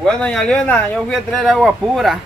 Bueno, doña Leona, yo fui a traer agua pura.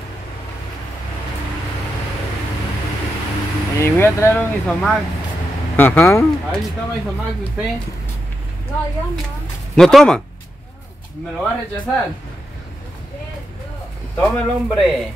Y fui a traer un Isomax. Ajá. A ver si toma Isomax usted. No, yo no. ¿No toma? ¿Me lo va a rechazar? Tómelo, hombre.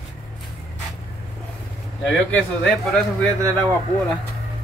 Ya vio que sudé, por eso fui a traer agua pura.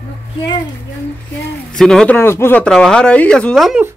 No quiero, yo no quiero. Si nosotros nos puso a trabajar ahí, ya sudamos.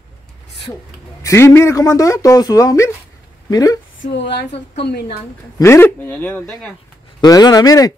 Su, Sí, mire cómo ando yo, todos sudamos, mire. Mire, suban son combinantes. mire. Doña Leona, tenga. Doña Leona, mire.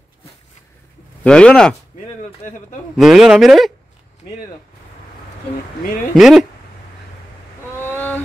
Doña Leona, Mírelo, ese patojo. Doña Leona, mire. Mírelo. Mire, Mire. Ah,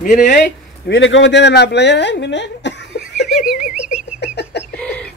mire, eh. Mire cómo tiene la playera, eh. Mire.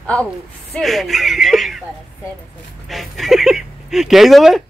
oh, sí, el para hacer esas cosas. ¿Qué hizo, ve?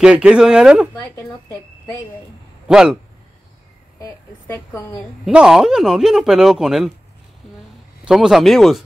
¿Qué, ¿Qué hizo Doña Leona? Para que no te pegue ¿Cuál? Usted con él. No, yo no, yo no peleo con él. Somos amigos.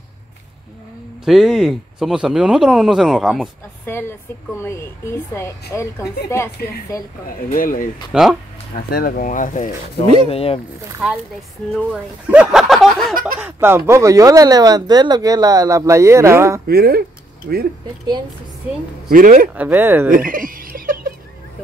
Sí, somos amigos. Nosotros no nos enojamos. Hacerle así como hice él con usted, así hacer con él. Hacerlo, ahí. ¿Ah? Hacerlo como hace. Como Mire. Dejar desnudo ahí. Tampoco, yo le levanté lo que es la, la playera, va. Mire, mire. Yo pienso, sí, Mire, ve. Espérate.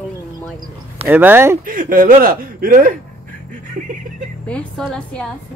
un mal. ¿Está eh? Mire, ve. ¿Ves? Solo así hace.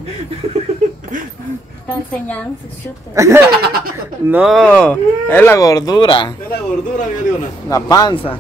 Está enseñando su chute. No, es la gordura, Es la gordura, mi Leona. la panza.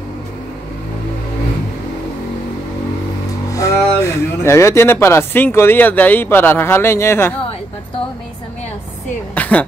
Ah, mi Leona. Ya vio, tiene para cinco días de ahí para rajar leña esa. No, el patojo me dice a mí así,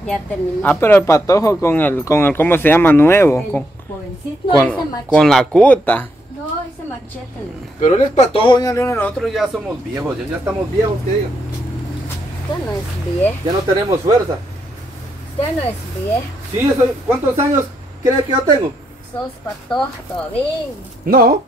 ya terminó. Ah, pero el patojo con el, con el, ¿cómo se llama? Nuevo. el Con, jovencito, no, con la cuta. No, ese machete. le- Pero él es patojo, doña Leona. Nosotros ya somos viejos, ya, ya estamos viejos, que diga. Usted no es viejo. Ya no tenemos fuerza. Usted no es viejo. Sí, eso, ¿cuántos años cree que yo tengo? Sos patojo todavía. No.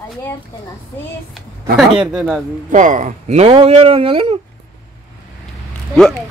Ayer te naciste. Ajá. Ayer te nací. Pa, No, ya, doña Leona. Usted Yo- no es viejo.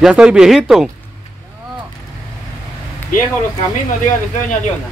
Ya estoy viejito. No, Viejo los caminos, dígale usted, doña Leona.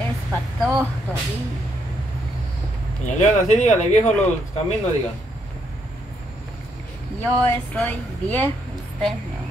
Es patojo todavía. Doña Leona, sí, dígale, viejo los caminos, dígale. Yo soy viejo, usted no.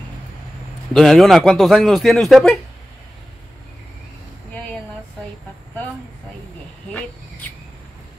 Doña Leona, ¿cuántos años tiene usted, pues? Yo ya no soy patojo, soy viejito.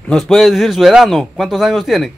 ¿Nos puede decir su edad, no? ¿Cuántos años tiene?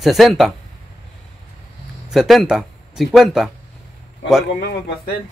¿60? ¿70? ¿50? ¿Cuándo ¿Cuál? comemos pastel?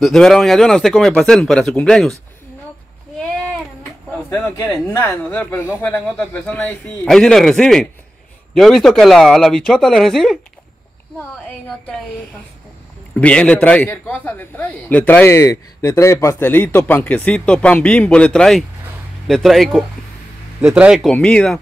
De, de verdad, doña Leona, ¿usted come pastel para su cumpleaños? No quiero, no. Usted no quiere nada de nosotros, pero no fueran otras personas ahí sí. Ahí sí le recibe. Yo he visto que a la, a la bichota le recibe. No, él no trae pastel. Bien, le trae. Cualquier cosa le trae. Le trae, le trae pastelito, panquecito, pan bimbo, le trae. Le trae, co- le trae comida.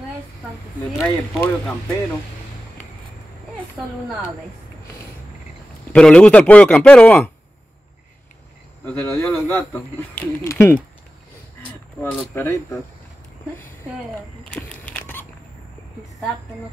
No es Le fantasía, trae pollo campero. es solo una vez. Pero le gusta el pollo campero, va. No se lo dio a los gatos. o a los perritos. No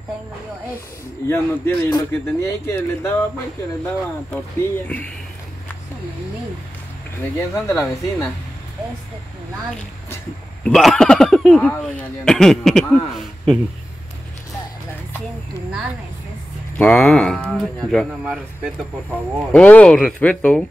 tengo yo eso. Y ya no tiene. Y lo que tenía ahí que les daba, pues, que les daba es mío. ¿De quién son? De la vecina. Es de Tunal. Va. Ah, doña mamá. La, la vecina Tunal es ese. Ah, Ah, doña ya. Leona, más respeto, por favor. Oh, respeto.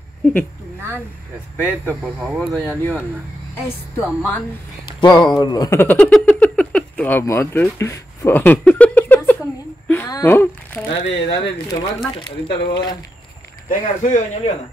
Respeto, por favor, doña Leona. es tu amante. Pablo. Tu amante. Pablo. ¿Estás comiendo? Ah, ¿No? pero- Dale, dale el tomate. Ahorita le voy a dar. Tenga el suyo, doña Leona.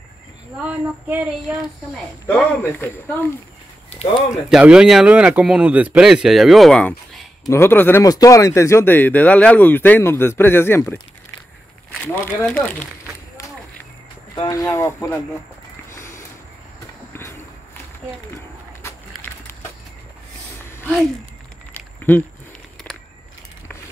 No, no quiere yo comer. Tómeselo. Toma. Tómeselo. Ya vio doña Leona cómo nos desprecia, ya vio, va. Nosotros tenemos toda la intención de, de darle algo y usted nos desprecia siempre. ¿No va a querer entonces? No. Está en agua pura entonces. Ay,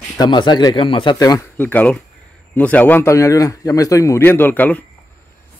Esta masacre acá en Mazate, va, el calor. No se aguanta, doña Leona. Ya me estoy muriendo del calor.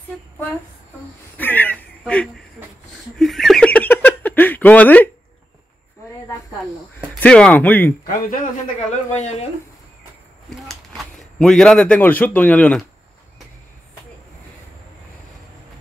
se puesto. Toma. ¿Cómo así? No le da calor. Sí, va, muy, Cami, ¿Usted no siente calor, doña Leona? muy grande tengo el shoot, doña Leona.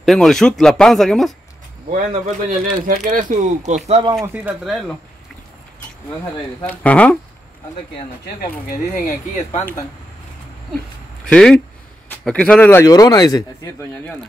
Tengo el shoot, la panza, ¿qué más? Bueno, pues doña Leona, si ya quiere su costal, vamos a ir a traerlo. Vamos a regresar. Ajá. Antes que anochezca, porque dicen que aquí espantan. Sí. Aquí sale la llorona, dice. Es cierto, doña Leona.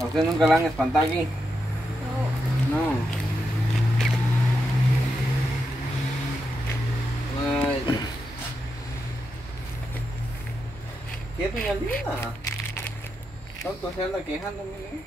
¿A usted nunca la han espantado aquí? No. Ay. ¿Qué es doña Leona? Tanto se anda quejando, mire.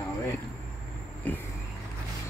A ver.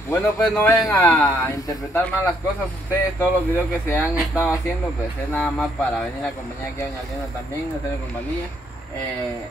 Bueno, pues no vayan a interpretar mal las cosas ustedes, todos los videos que se han estado haciendo, pues es nada más para venir a acompañar aquí a Doña Leona también, hacerle compañía. Eh,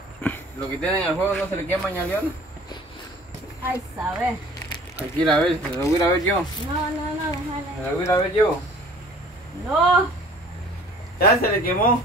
lo que tienen en el juego no se le quema a Doña Leona. Ay, sabe. Hay que ir a ver, se lo voy a ir a ver yo. No, no, no, Se déjale. lo voy a ir a ver yo. No. Ya se le quemó.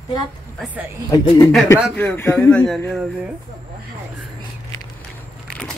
Espérate, pasa ahí. Ay, ay, ay. Rápido, cabeza ¿sí? ve?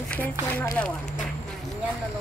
Es que eso no le aguanta. Mañana lo.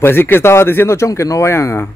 Pues sí que estabas diciendo, Chon, que no vayan a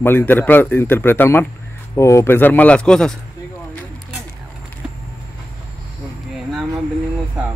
malinterpretar interpretar mal o pensar mal las cosas. Porque nada más venimos a,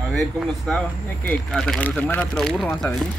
a ver cómo estaba. Ya que hasta cuando se muera otro burro vas a venir.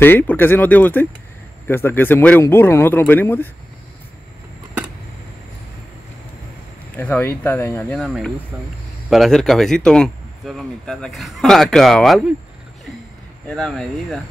Sí, porque así nos dijo usted. Que hasta que se muere un burro nosotros venimos. dice. Esa ollita de Doña Leona me gusta. ¿no? Para hacer cafecito. ¿no? Solo mitad de. A cabal, güey. Es la medida.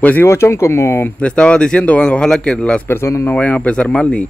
Pues sí, Bochón, como le estaba diciendo, ojalá que las personas no vayan a pensar mal ni...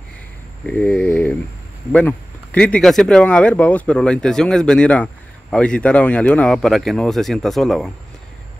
eh, bueno, críticas siempre van a haber, vamos, pero la intención es venir a, a visitar a Doña Leona, va, para que no se sienta sola, va.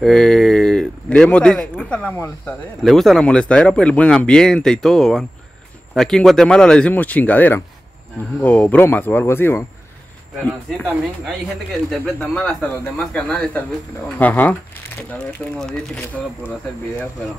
Eh, le hemos gusta, dicho... le gusta la molestadera. Le gusta la molestadera, pues el buen ambiente y todo, va. Aquí en Guatemala le decimos chingadera, ujú, o bromas o algo así, va. Pero sí también hay gente que interpreta mal hasta los demás canales tal vez, pero no. Ajá, Que Tal vez uno dice que solo por hacer videos, pero...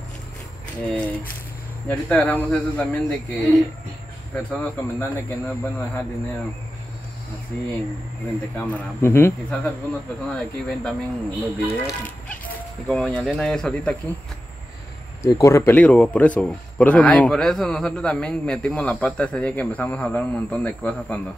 eh, y ahorita agarramos eso también de que personas comentan de que no es bueno dejar dinero así en frente a cámara. Quizás algunas personas de aquí ven también los videos. Y como doña Elena es solita aquí. eh, corre peligro, va, por eso. Por eso Ay, no... por eso nosotros también metimos la pata ese día que empezamos a hablar un montón de cosas cuando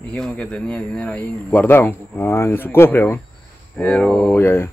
dijimos que tenía dinero ahí. en- Guardado, ah, en su cofre, va. Pero Oh, ya, ya.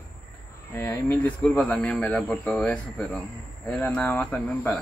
eh, hay mil disculpas también, ¿verdad? Por todo eso, pero era nada más también para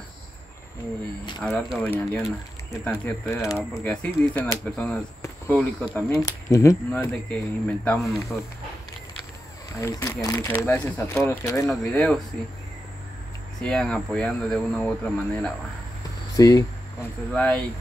eh, hablar con doña Leona. Qué tan cierto era, ¿verdad? Porque así dicen las personas público también. No es de que inventamos nosotros. Ahí sí que muchas gracias a todos los que ven los videos y sigan apoyando de una u otra manera. ¿va? Sí, Con su like,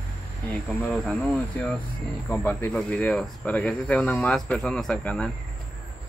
eh, con ver los anuncios y compartir los videos para que así se unan más personas al canal.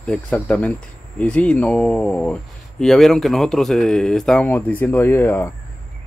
Exactamente. Y sí, no. Y ya vieron que nosotros eh, estábamos diciendo ahí a,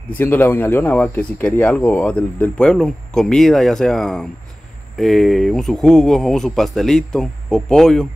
diciéndole a doña Leona va, que si quería algo ah, del, del pueblo, comida, ya sea eh, un su jugo o un su pastelito o pollo,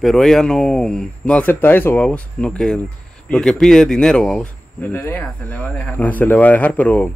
pero ella no, no acepta eso, vamos, no que lo que pide es dinero, vamos. Se le deja, se le va a dejar. Ah, se le va a dejar, pero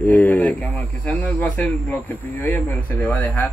Fuera de eh, cámara, quizás no va a ser lo que pidió ella, pero se le va a dejar.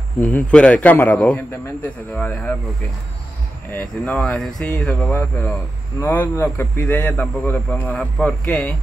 fuera de cámara, vamos. Conscientemente se le va a dejar porque eh, si no van a decir sí, se lo va, pero no es lo que pide ella, tampoco le podemos dejar. ¿Por qué?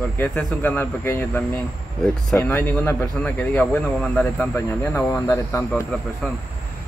Porque este es un canal pequeño también. Y Exacto. no hay ninguna persona que diga, bueno, voy a mandarle tanto a voy a mandarle tanto a otra persona.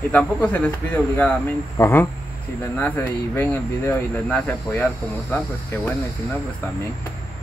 Y tampoco se les pide obligadamente. Ajá. Si les nace y ven el video y les nace apoyar como está, pues qué bueno. Y si no, pues también.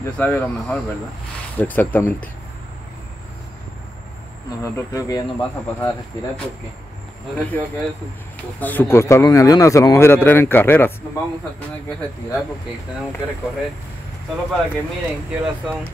Dios sabe lo mejor, ¿verdad? Exactamente. Nosotros creo que ya nos vamos a pasar a respirar porque no sé si va a querer su costal. Su costal doña Leona se lo vamos a ir a traer en carreras. Nos vamos a tener que retirar porque tenemos que recorrer. Solo para que miren qué horas son.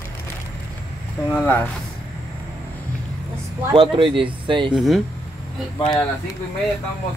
Son a las Las 4 y 16. Ujú. Vaya, a las 5 y media estamos.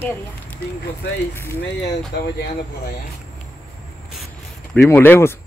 ¿Qué día? 5, 6 y media estamos llegando por allá. Vivimos lejos.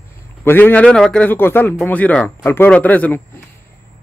Pues sí, doña Leona va a querer su costal. Vamos a ir a- al pueblo a traérselo.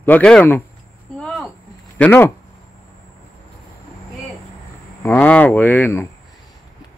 ¿Lo va a querer o no? No, ¿Ya no? ¿qué? Ah, bueno.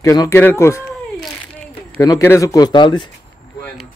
Que no quiere el cos Ay, Dios mío. que no quiere su costal, dice. Bueno,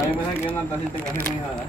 a mí me da que una tacita de café muy ¿verdad?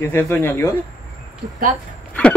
¿Qué es eso, doña Leona? Tu caca.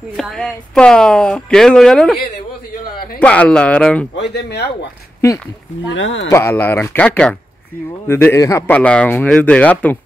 Ves. Pa, ¿qué es, doña Leona? ¿Qué de vos y yo la agarré? Pa la gran, Hoy deme agua. Mm. Mira. pa la gran caca. Sí, vos. Es de, ajá, pa la, es de gato.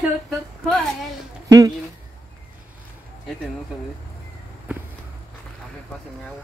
Lo tocó a él. Mire. Este no se ve. A ver, páseme agua.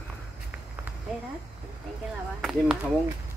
Espera, hay que lavar. Deme jabón.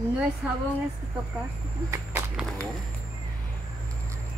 No es jabón, es que tocaste.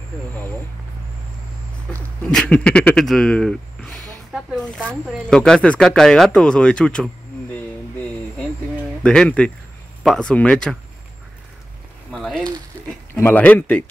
Este es jabón. Está preguntando, pero él ¿Tocaste es caca de gatos o de chucho? De, de gente, mira. De gente. Pa, su mecha. Mala gente. Mala gente.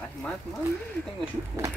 Ay, más, más, mira, tengo chupo. Más,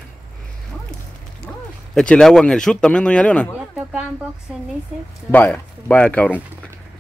más. Échele agua en el shoot también, doña Leona. ya tocaban boxen, dice. Vaya, vaya cabrón.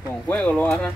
Con juego lo agarra.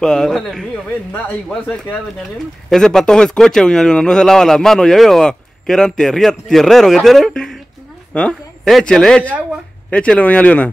Igual el mío, ve, nada, igual se va a quedar doña Leona. Ese patojo es coche, doña Leona, no se lava las manos, ya veo, va. Que eran tierrier- tierrero que tiene. ¿Ah? Échele, ¿Hay échele. Échele, doña Leona.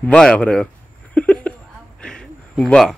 Vaya, frega. Va.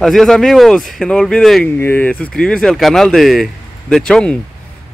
Así es amigos, no olviden eh, suscribirse al canal de, de Chon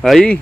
ahí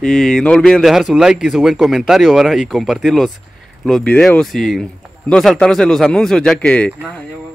y no olviden dejar su like y su buen comentario ¿verdad? y compartir los, los videos y no saltarse los anuncios ya que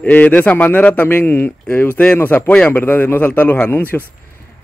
eh, de esa manera también eh, ustedes nos apoyan, ¿verdad? De no saltar los anuncios.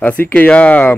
Así que ya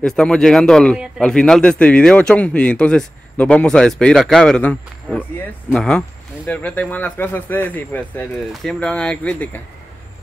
estamos llegando al, al final de este video, Chon, y entonces nos vamos a despedir acá, ¿verdad? Así es. Ajá. No interpreten mal las cosas ustedes y pues el- siempre van a haber crítica.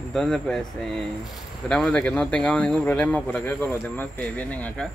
Entonces pues eh, esperamos de que no tengamos ningún problema por acá con los demás que vienen acá.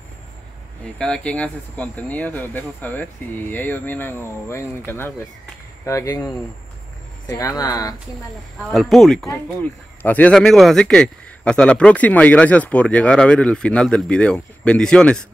Y cada quien hace su contenido, se los dejo saber. Si ellos miran o ven mi canal, pues cada quien se gana Al público. al público. Así es amigos, así que hasta la próxima y gracias por llegar a ver el final del video. Bendiciones.